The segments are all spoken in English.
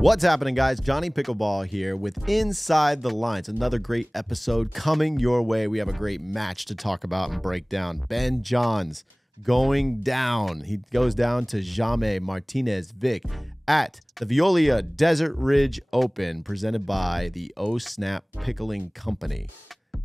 What's happening, guys? Johnny Pickleball here with Inside the Lines. Another great episode coming your way. We have a great match to talk about and break down. Ben Johns going down. He goes down to Jaume Martinez Vich at the Veolia Desert Ridge Open, presented by the O Snap Pickling Company.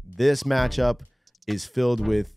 This matchup is filled with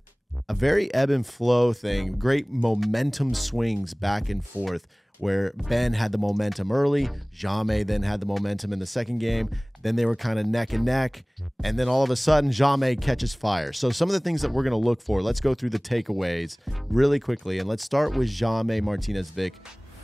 a very ebb and flow thing, great momentum swings back and forth where Ben had the momentum early, Jaume then had the momentum in the second game. Then they were kind of neck and neck. And then all of a sudden, Jaume catches fire. So, some of the things that we're going to look for, let's go through the takeaways really quickly. And let's start with Jaume Martinez Vich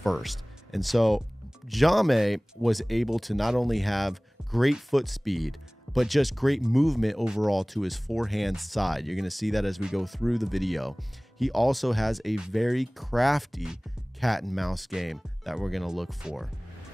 first. And so, Jaume was able to not only have great foot speed, but just great movement overall to his forehand side. You're going to see that as we go through the video. He also has a very crafty cat and mouse game that we're going to look for.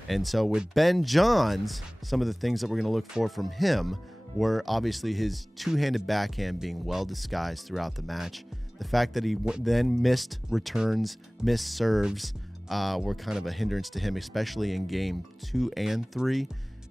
And so with Ben Johns, some of the things that we're going to look for from him were obviously his two-handed backhand being well disguised throughout the match. The fact that he then missed returns, missed serves, uh, were kind of a hindrance to him, especially in game two and three.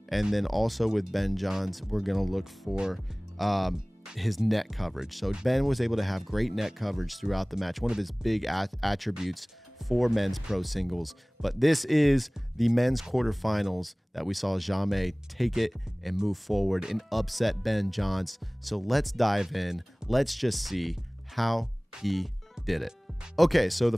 And then also with Ben Johns, we're going to look for um, his net coverage. So Ben was able to have great net coverage throughout the match. One of his big at- attributes for men's pro singles. But this is the men's quarterfinals that we saw Jaume take it and move forward and upset Ben Johns. So let's dive in. Let's just see how he did it. Okay, so the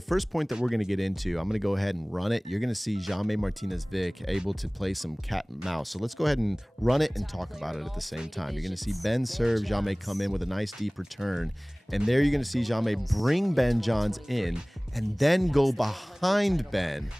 first point that we're going to get into, I'm going to go ahead and run it. You're going to see Jaume Martinez Vich able to play some cat and mouse. So let's go ahead and run it and talk about it at the same time. You're going to see Ben serve, Jaume come in with a nice deep return. And there you're going to see Jaume bring Ben Johns in and then go behind Ben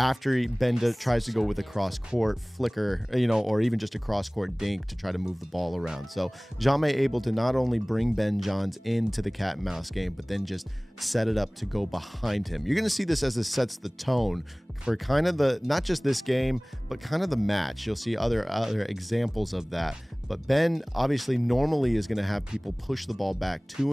after he, Ben tries to go with a cross court flicker, you know, or even just a cross court dink to try to move the ball around. So Jaume able to not only bring Ben Johns into the cat and mouse game, but then just set it up to go behind him. You're going to see this as it sets the tone for kind of the not just this game, but kind of the match. You'll see other other examples of that. But Ben obviously normally is going to have people push the ball back to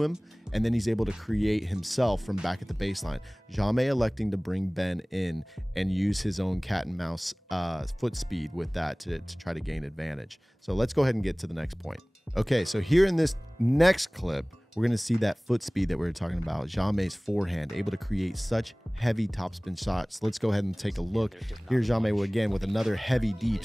him, and then he's able to create himself from back at the baseline. Jaume electing to bring Ben in and use his own cat and mouse uh, foot speed with that to, to try to gain advantage. So let's go ahead and get to the next point. Okay, so here in this next clip, we're going to see that foot speed that we are talking about. Jaume's forehand, able to create such heavy topspin shots. Let's go ahead and take a look. Here's Jaume again with another heavy, deep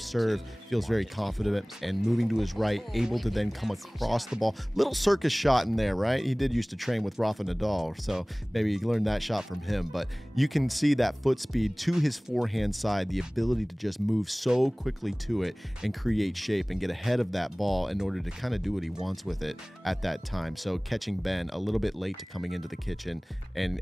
serve. Feels very confident and moving to his right, able to then come across the ball. Little circus shot in there, right? He did used to train with Rafa Nadal, so maybe he learned that shot from him. But you can see that foot speed to his forehand side, the ability to just move so quickly to it and create shape and get ahead of that ball in order to kind of do what he wants with it at that time. So catching Ben a little bit late to coming into the kitchen and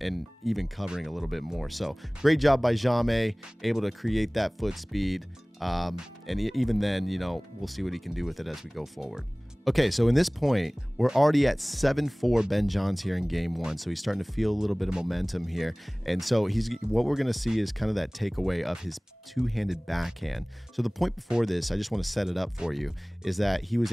and even covering a little bit more. So great job by Jaume, able to create that foot speed. Um, and even then, you know, we'll see what he can do with it as we go forward. Okay, so in this point, we're already at 7-4 Ben Johns here in game one. So he's starting to feel a little bit of momentum here. And so he's what we're gonna see is kind of that takeaway of his two-handed backhand. So the point before this, I just want to set it up for you, is that he was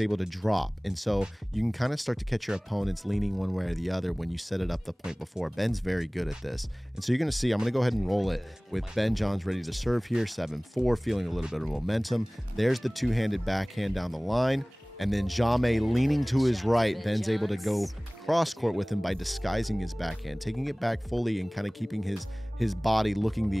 able to drop. And so you can kind of start to catch your opponents leaning one way or the other when you set it up the point before. Ben's very good at this. And so you're gonna see, I'm gonna go ahead and roll it with Ben Johns ready to serve here, 7-4, feeling a little bit of momentum. There's the two-handed backhand down the line. And then Jaume leaning to his right, Ben's able to go cross court with him by disguising his backhand, taking it back fully and kind of keeping his his body looking the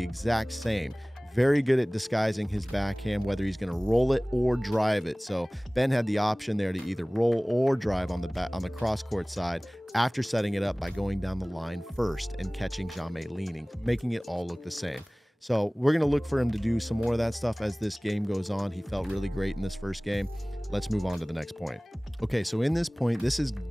exact same. Very good at disguising his backhand, whether he's going to roll it or drive it. So Ben had the option there to either roll or drive on the back, on the cross court side after setting it up by going down the line first and catching Jaume leaning, making it all look the same. So we're going to look for him to do some more of that stuff as this game goes on. He felt really great in this first game. Let's move on to the next point. Okay, so in this point, this is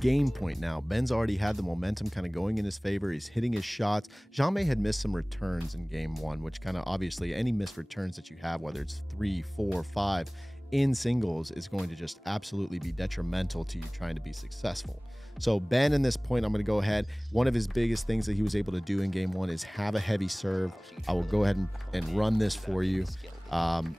game point now. Ben's already had the momentum kind of going in his favor. He's hitting his shots. Jaume had missed some returns in game one, which kind of obviously any missed returns that you have, whether it's three, four, five, in singles is going to just absolutely be detrimental to you trying to be successful. So Ben, in this point, I'm going to go ahead. One of his biggest things that he was able to do in game one is have a heavy serve. I will go ahead and, and run this for you. Um,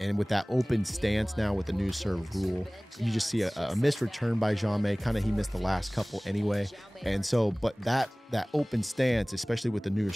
and with that open stance now with the new serve rule, you just see a, a missed return by Jaume. Kind of he missed the last couple anyway. And so, but that that open stance, especially with the new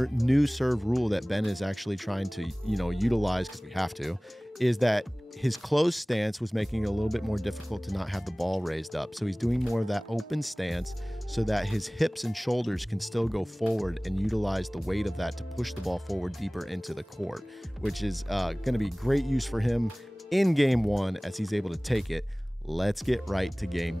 new serve rule that Ben is actually trying to you know utilize because we have to, is that his closed stance was making it a little bit more difficult to not have the ball raised up. So he's doing more of that open stance so that his hips and shoulders can still go forward and utilize the weight of that to push the ball forward deeper into the court, which is uh, going to be great use for him in game one as he's able to take it. Let's get right to game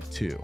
two.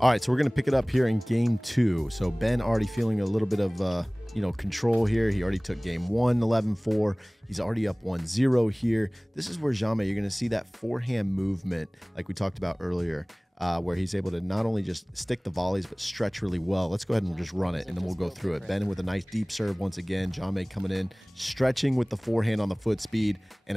All right, so we're going to pick it up here in game two. So Ben already feeling a little bit of. Uh, you know, control here. He already took game one, 11 4. He's already up 1 0 here. This is where Jaume, you're going to see that forehand movement, like we talked about earlier, uh, where he's able to not only just stick the volleys, but stretch really well. Let's go ahead and just run it, and then we'll go through it. Ben with a nice deep serve once again. Jaume coming in, stretching with the forehand on the foot speed. And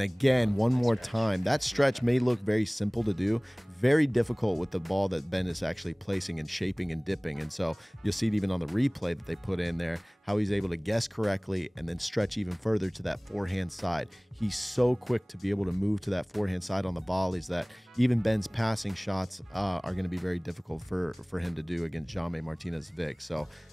again, one more time. That stretch may look very simple to do, very difficult with the ball that Ben is actually placing and shaping and dipping. And so you'll see it even on the replay that they put in there, how he's able to guess correctly and then stretch even further to that forehand side. He's so quick to be able to move to that forehand side on the volleys that even Ben's passing shots uh, are going to be very difficult for, for him to do against Jaume Martinez Vich. So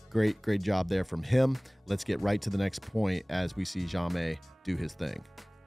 great, great job there from him. Let's get right to the next point as we see Jaume do his thing.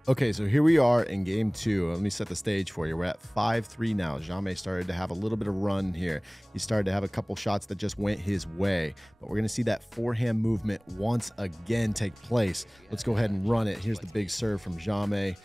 Okay, so here we are in game two. Let me set the stage for you. We're at 5-3 now. Jaume started to have a little bit of run here. He started to have a couple shots that just went his way. But we're going to see that forehand movement once again take place. Let's go ahead and run it. Here's the big serve from Jaume.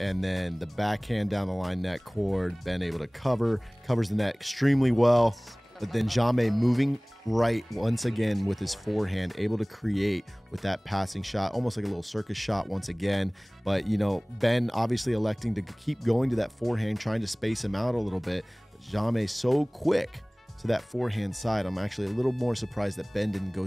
And then the backhand down the line net cord. Ben able to cover. Covers the net extremely well. But then Jaume moving right once again with his forehand, able to create with that passing shot, almost like a little circus shot once again. But, you know, Ben obviously electing to keep going to that forehand, trying to space him out a little bit. But Jaume so quick to that forehand side. I'm actually a little more surprised that Ben didn't go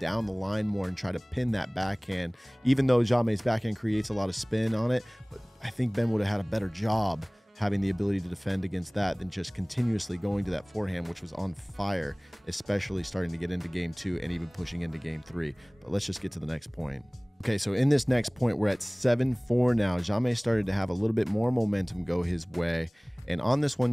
down the line more and try to pin that backhand, even though Jaume's backhand creates a lot of spin on it. But I think Ben would have had a better job having the ability to defend against that than just continuously going to that forehand, which was on fire, especially starting to get into game two and even pushing into game three. But let's just get to the next point. Okay, so in this next point, we're at 7 4 now. Jaume started to have a little bit more momentum go his way. And on this one,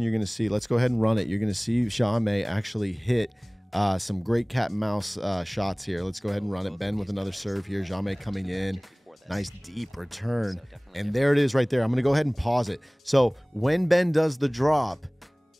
you're going to see, let's go ahead and run it. You're going to see Jaume actually hit uh, some great cat and mouse uh, shots here. Let's go ahead and run it. Ben with another serve here. Jaume coming in. Nice deep return. And there it is right there. I'm going to go ahead and pause it. So when Ben does the drop,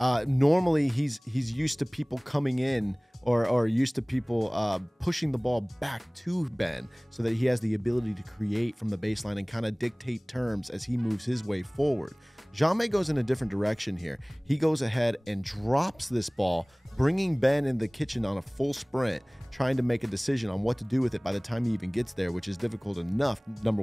uh, normally he's he's used to people coming in or, or used to people uh, pushing the ball back to Ben so that he has the ability to create from the baseline and kind of dictate terms as he moves his way forward. Jaume goes in a different direction here. He goes ahead and drops this ball, bringing Ben in the kitchen on a full sprint, trying to make a decision on what to do with it by the time he even gets there, which is difficult enough, number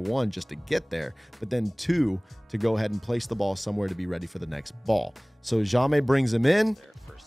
one, just to get there, but then two, to go ahead and place the ball somewhere to be ready for the next ball. So Jaume brings him in.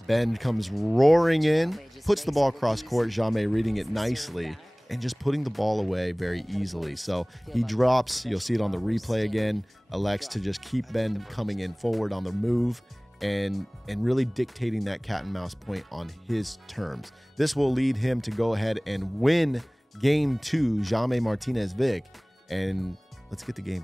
Ben comes roaring in, puts the ball across court. Jaume reading it nicely and just putting the ball away very easily. So he drops, you'll see it on the replay again, elects to just keep Ben coming in forward on the move and and really dictating that cat and mouse point on his terms. This will lead him to go ahead and win game 2 Jaume Martinez Vich and let's get to game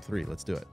3. Let's do it.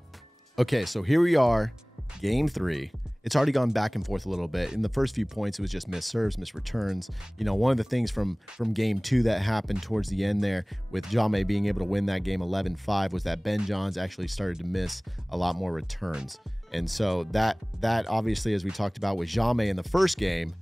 Okay, so here we are, game 3 it's already gone back and forth a little bit. In the first few points, it was just miss serves, miss returns. You know, one of the things from from game two that happened towards the end there with Jaume being able to win that game 11-5 was that Ben Johns actually started to miss a lot more returns. And so that that obviously, as we talked about with Jaume in the first game,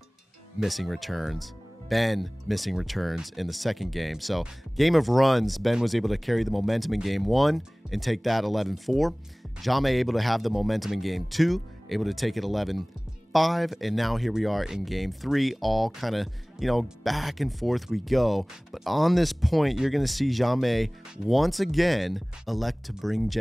missing returns. Ben missing returns in the second game. So, game of runs, Ben was able to carry the momentum in game one and take that 11 4. Jaume able to have the momentum in game two able to take it 11 5 and now here we are in game 3 all kind of you know back and forth we go. But on this point you're going to see Jaume once again elect to bring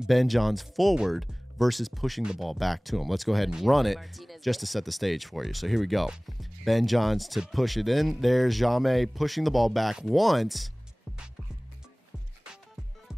Ben Johns forward versus pushing the ball back to him. Let's go ahead and run it just to set the stage for you. So here we go. Ben Johns to push it in. There's Jaume pushing the ball back once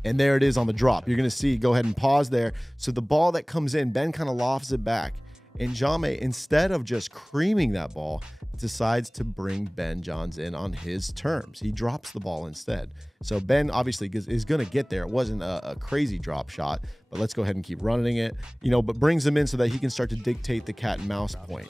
and there it is on the drop. You're going to see, go ahead and pause there. So the ball that comes in, Ben kind of lofts it back. And Jaume, instead of just creaming that ball, decides to bring Ben Johns in on his terms. He drops the ball instead. So Ben obviously is, is going to get there. It wasn't a, a, crazy drop shot, but let's go ahead and keep running it. You know, but brings him in so that he can start to dictate the cat and mouse point.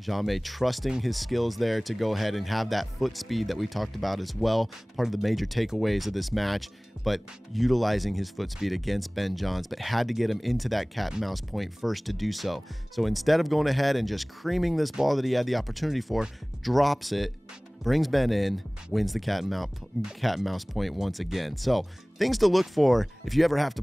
Jaume trusting his skills there to go ahead and have that foot speed that we talked about as well. Part of the major takeaways of this match, but utilizing his foot speed against Ben Johns, but had to get him into that cat and mouse point first to do so. So instead of going ahead and just creaming this ball that he had the opportunity for, drops it brings Ben in, wins the cat and mouse cat and mouse point once again. So things to look for if you ever have to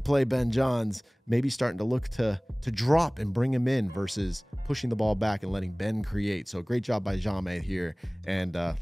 play Ben Johns. Maybe starting to look to to drop and bring him in versus pushing the ball back and letting Ben create. So great job by Jaume here, and uh,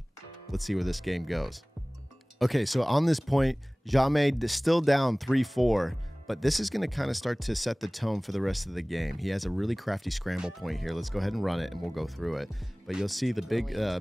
let's see where this game goes. Okay, so on this point, Jaume is still down three four. But this is going to kind of start to set the tone for the rest of the game. He has a really crafty scramble point here. Let's go ahead and run it, and we'll go through it. But you'll see the big, uh,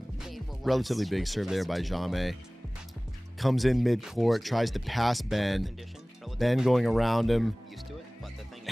relatively big serve there by Jaume. Comes in mid-court, tries to pass Ben. Ben going around him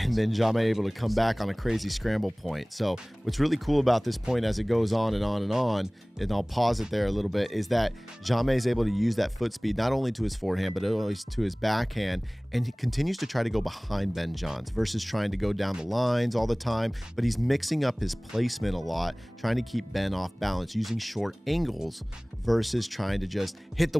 and then Jaume able to come back on a crazy scramble point. So what's really cool about this point as it goes on and on and on, and I'll pause it there a little bit, is that Jaume is able to use that foot speed not only to his forehand, but always to his backhand, and he continues to try to go behind Ben Johns versus trying to go down the lines all the time. But he's mixing up his placement a lot, trying to keep Ben off balance, using short angles versus trying to just hit the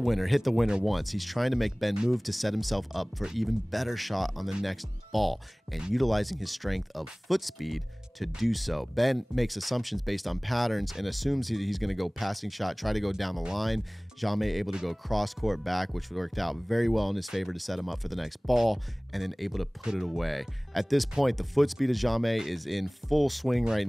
winner, hit the winner once. He's trying to make Ben move to set himself up for even better shot on the next ball and utilizing his strength of foot speed to do so. Ben makes assumptions based on patterns and assumes he's going to go passing shot, try to go down the line. Jaume able to go cross court back, which worked out very well in his favor to set him up for the next ball, and then able to put it away. At this point, the foot speed of Jaume is in full swing right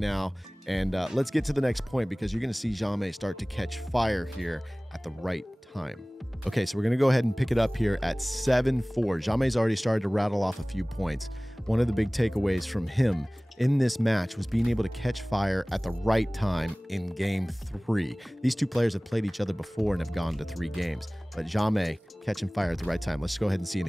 now. And uh, let's get to the next point because you're going to see Jaume start to catch fire here at the right time. Okay, so we're going to go ahead and pick it up here at 7 4. Jaume's already started to rattle off a few points. One of the big takeaways from him in this match was being able to catch fire at the right time in game three. These two players have played each other before and have gone to three games, but Jaume catching fire at the right time. Let's go ahead and see an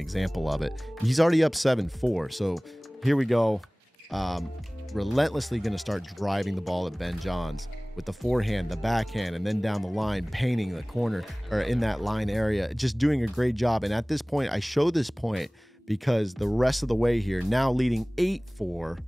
example of it. He's already up 7 4. So here we go. Um, relentlessly going to start driving the ball at Ben Johns with the forehand, the backhand, and then down the line, painting the corner or in that line area, just doing a great job. And at this point, I show this point because the rest of the way here, now leading 8 4,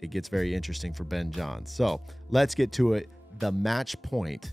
it gets very interesting for Ben Johns. So let's get to it. The match point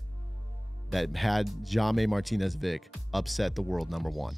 that had Jaume Martinez Vich upset the world number one.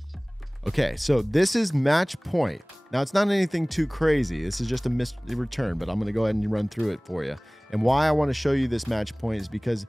Okay, so this is match point. Now, it's not anything too crazy. This is just a missed return, but I'm going to go ahead and run through it for you. And why I want to show you this match point is because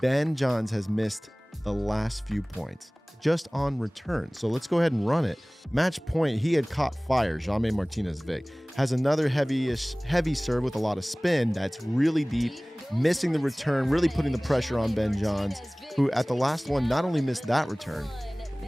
Ben Johns has missed the last few points just on return. So let's go ahead and run it. Match point, he had caught fire. Jaume Martinez Vich has another heavyish, heavy serve with a lot of spin that's really deep, missing the return, really putting the pressure on Ben Johns, who at the last one not only missed that return,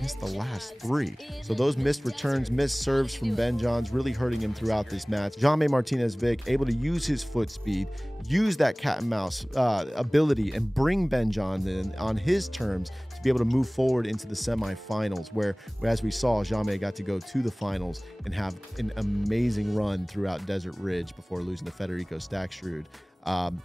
missed the last three. So those missed returns, missed serves from Ben Johns really hurting him throughout this match. Jaume Martinez Vich able to use his foot speed, use that cat and mouse uh, ability, and bring Ben Johns in on his terms to be able to move forward into the semifinals, where, as we saw, Jaume got to go to the finals and have an amazing run throughout Desert Ridge before losing to Federico Staksrud. Um,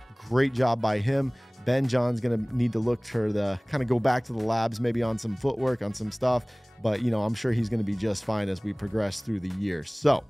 great job by him. Ben John's going to need to look for the kind of go back to the labs, maybe on some footwork, on some stuff. But, you know, I'm sure he's going to be just fine as we progress through the year. So,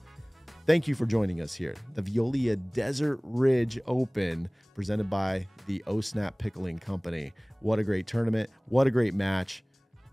thank you for joining us here. The Veolia Desert Ridge Open, presented by the O Snap Pickling Company. What a great tournament. What a great match.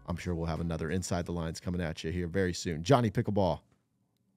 I'm sure we'll have another Inside the Lines coming at you here very soon. Johnny Pickleball,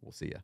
we'll see you.